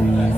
Amen.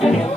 Yeah.